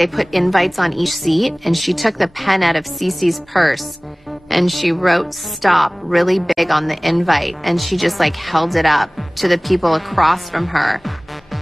they put invites on each seat, and she took the pen out of Cece's purse and she wrote stop really big on the invite and she just like held it up to the people across from her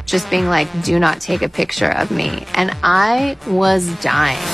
just being like do not take a picture of me and i was dying.